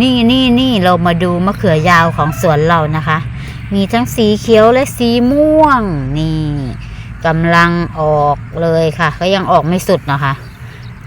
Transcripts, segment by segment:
นี่นี่นี่เรามาดูมะเขือยาวของสวนเรานะคะ มีทั้งสีเขียวและสีม่วง นี่กำลังออกเลยค่ะ ก็ยังออกไม่สุดนะคะ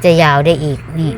จะยาวได้อีกนี่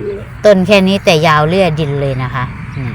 ต้นแค่นี้แต่ยาวเลื่อดินเลยนะคะนี่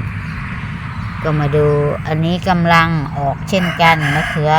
ก็มาดูอันนี้กำลังออกเช่นกันมะเขือ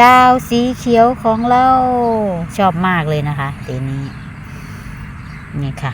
ยาวสีเขียวของเราชอบมากเลยนะคะสีนี้ นี่ค่ะ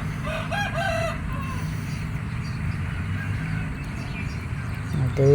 มาดู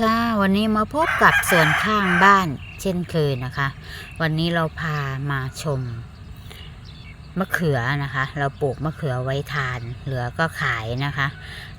ค่ะวันนี้มาพบกับสวนข้างบ้านเช่นเคยนะคะ วันนี้เราพามาชมมะเขือนะคะ เราปลูกมะเขือไว้ทาน เหลือก็ขายนะคะ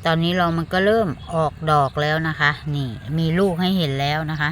ตอนนี้เรามันก็เริ่มออกดอกแล้วนะคะ นี่มีลูกให้เห็นแล้วนะคะ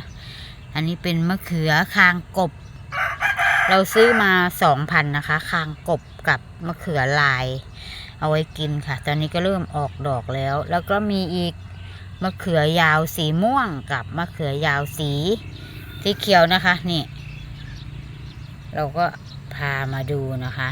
อันนี้เป็นมะเขือคางกบ เราซื้อมาสองพันนะคะ คางกบกับมะเขือลาย เอาไว้กินค่ะ ตอนนี้ก็เริ่มออกดอกแล้ว แล้วก็มีอีกมะเขือยาวสีม่วงกับมะเขือยาวสีสีเขียวนะคะ นี่ เราก็พามาดูนะคะ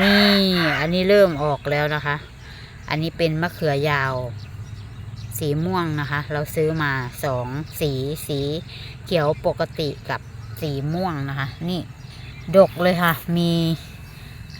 นี่ อันนี้เริ่มออกแล้วนะคะ อันนี้เป็นมะเขือยาว สีม่วงนะคะ เราซื้อมาสองสีสีเขียวปกติกับสีม่วงนะคะ นี่ ดกเลยค่ะ มี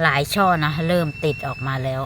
หลายช่อนะ เริ่มติดออกมาแล้ว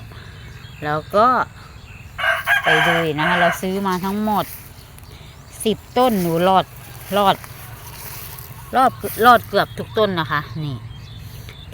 แล้วก็ไปดูนะคะ เราซื้อมาทั้งหมดสิบต้นหนูรอดรอดรอดรอดเกือบทุกต้นนะคะ นี่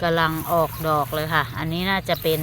กำลังออกดอกเลยค่ะ อันนี้น่าจะเป็น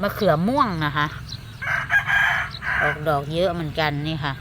มะเขือม่วงนะคะ ออกดอกเยอะเหมือนกันนี่ค่ะ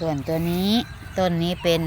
ส่วนตัวนี้ต้นนี้เป็น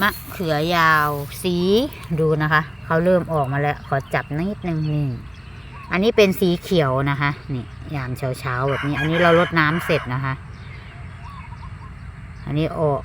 มะเขือยาวสีดูนะคะ เขาเริ่มออกมาแล้ว ขอจับนิดนึงนี่อันนี้เป็นสีเขียวนะคะ นี่ยามเช้าเช้าๆแบบนี้ อันนี้เราลดน้ำเสร็จนะคะ อันนี้ออก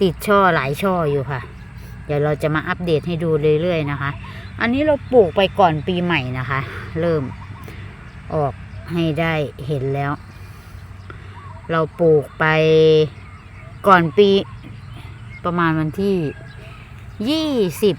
ติดช่อหลายช่ออยู่ค่ะ เดี๋ยวเราจะมาอัปเดตให้ดูเรื่อยๆนะคะ อันนี้เราปลูกไปก่อนปีใหม่นะคะ เริ่มออกให้ได้เห็นแล้ว เราปลูกไปก่อนปี ประมาณวันที่ยี่สิบ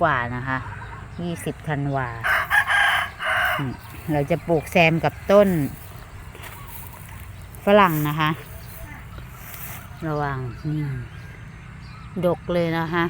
กว่าๆนะคะยี่สิบธันวา เราจะปลูกแซมกับต้น ฝรั่งนะคะ ระวังนี่ดกเลยนะคะ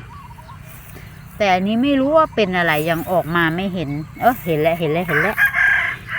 แต่อันนี้ไม่รู้ว่าเป็นอะไรยังออกมาไม่เห็น เออเห็นแล้วเห็นแล้วเห็นแล้ว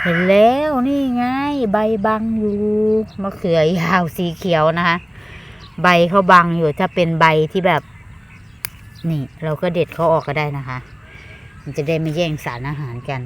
เห็นแล้วนี่ไง ใบบังอยู่มะเขือยาวสีเขียวนะคะ ใบเขาบังอยู่ถ้าเป็นใบที่แบบ นี่ เราก็เด็ดเขาออกก็ได้นะคะ มันจะได้ไม่แย่งสารอาหารกัน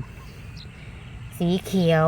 สีเขียว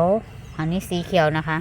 อันนี้สีเขียวนะคะ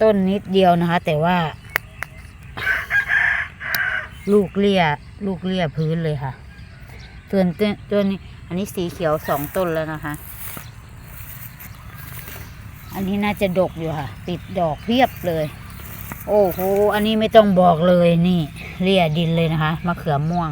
ต้นนิดเดียวนะคะ แต่ว่า ลูกเลี่ยลูกเลี่ยพื้นเลยค่ะส่วนตัวตัวนี้ อันนี้สีเขียวสองต้นแล้วนะคะ อันนี้น่าจะดกอยู่ค่ะ ติดดอกเพียบเลย โอ้โห อันนี้ไม่ต้องบอกเลยนี่เลี่ยดินเลยนะคะมะเขือม่วง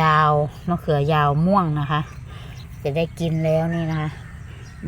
ยาวมะเขือยาวม่วงนะคะ จะได้กินแล้วนี่นะคะ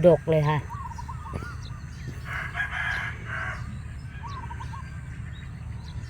ดกเลยค่ะ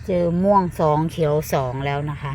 เจอม่วงสองเขียวสองแล้วนะคะ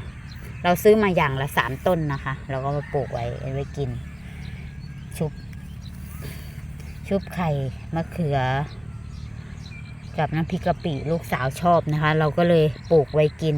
เราซื้อมาอย่างละสามต้นนะคะ เราก็มาปลูกไว้ไว้กิน ชุบ ชุบไข่มะเขือ กับน้ำพริกกะปิลูกสาวชอบนะคะ เราก็เลยปลูกไว้กิน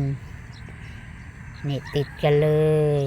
นี่ติดกันเลย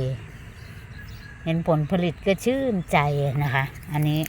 เห็นผลผลิตก็ชื่นใจนะคะ อันนี้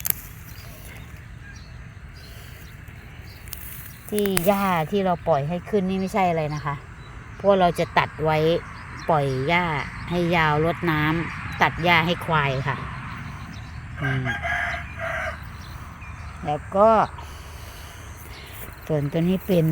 ที่หญ้าที่เราปล่อยให้ขึ้นนี่ไม่ใช่อะไรนะคะ เพราะเราจะตัดไว้ปล่อยหญ้าให้ยาวรดน้ำตัดหญ้าให้ควายค่ะ อืม แล้วก็ ส่วนตัวนี้เป็น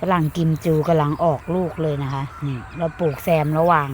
ฝรั่งกิมจูกำลังออกลูกเลยนะคะนี่เราปลูกแซมระหว่าง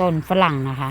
ต้นฝรั่งนะคะ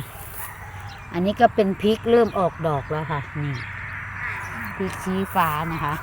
อันนี้ก็เป็นพริกเริ่มออกดอกแล้วค่ะ นี่พริกชี้ฟ้านะคะ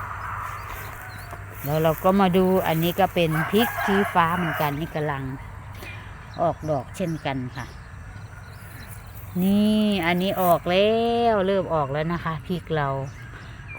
แล้วเราก็มาดูอันนี้ก็เป็นพริกชี้ฟ้าเหมือนกันนี่กำลังออกดอกเช่นกันค่ะ นี่อันนี้ออกแล้วเริ่มออกแล้วนะคะพริกเรา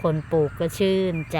คนปลูกก็ชื่นใจ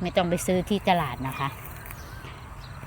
ไม่ต้องไปซื้อที่ตลาดนะคะ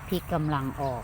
พริกกำลังออก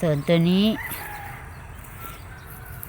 ส่วนตัวนี้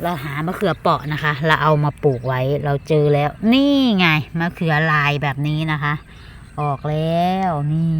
เราหามะเขือเปาะนะคะ เราเอามาปลูกไว้ เราเจอแล้ว นี่ไงมะเขือลายแบบนี้นะคะ ออกแล้วนี่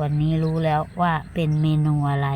วันนี้รู้แล้วว่าเป็นเมนูอะไร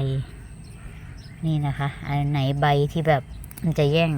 นี่นะคะอันไหนใบที่แบบมันจะแย่ง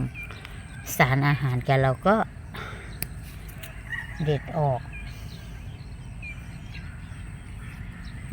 สารอาหารกันเราก็ เด็ดออก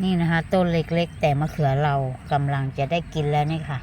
นี่นะคะ ต้นเล็กๆ แต่มะเขือเรากำลังจะได้กินแล้วนี่ค่ะ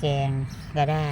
แกงก็ได้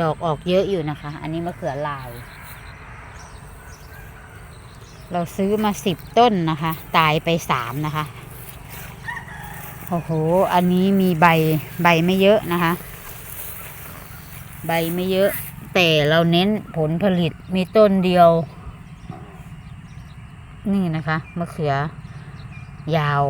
ดอกออกเยอะอยู่นะคะ อันนี้มะเขือลายเราซื้อมาสิบต้นนะคะ ตายไปสามนะคะ โอ้โห อันนี้มีใบใบไม่เยอะนะคะ ใบไม่เยอะ แต่เราเน้นผลผลิตมีต้นเดียว นี่นะคะมะเขือ ยาว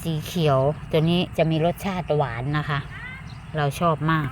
สีเขียว ตัวนี้จะมีรสชาติหวานนะคะ เราชอบมาก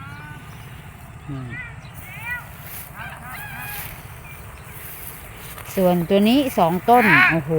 ส่วนตัวนี้สองต้น โอ้โห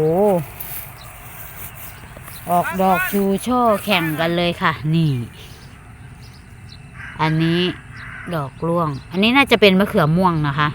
ออกดอกชูช่อแข่งกันเลยค่ะ นี่ อันนี้ดอกร่วง อันนี้น่าจะเป็นมะเขือม่วงนะคะ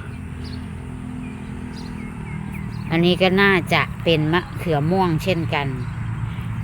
อันนี้ก็น่าจะเป็นมะเขือม่วงเช่นกัน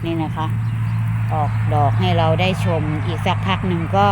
นี่นะคะ ออกดอกให้เราได้ชมอีกสักพักหนึ่งก็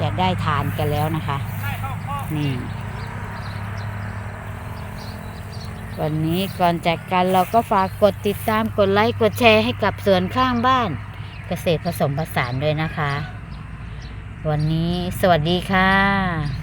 จะได้ทานกันแล้วนะคะ นี่ วันนี้ก่อนจากกันเราก็ฝากกดติดตามกดไลค์กดแชร์ให้กับสวนข้างบ้าน เกษตรผสมผสานด้วยนะคะ วันนี้สวัสดีค่ะ